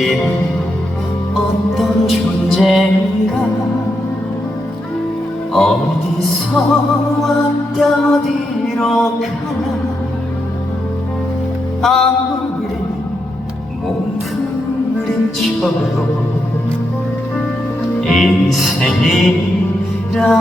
우리는 어떤 존재인가? 어디서 왔다 어디로 가나? 아무리 몸부림쳐도 인생이란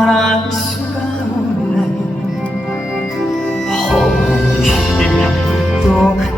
알 수가 없네. 험한 길또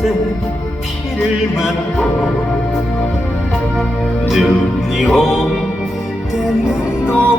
때 비를 맞고 눈이 올 때 눈도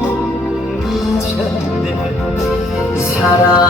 맞았네. 살아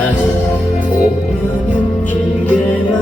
세상이 보면은 길게만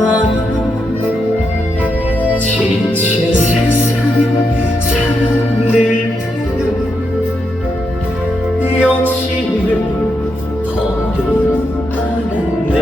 지친 세상에 사람들 욕심을 버리는 않았네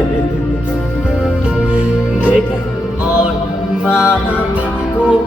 내가 얼마나 바보였는지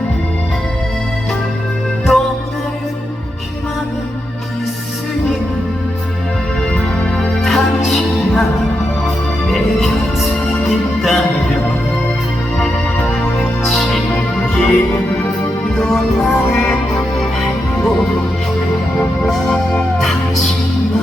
당신만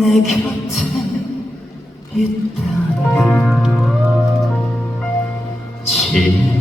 내 곁에 있다면 지키도록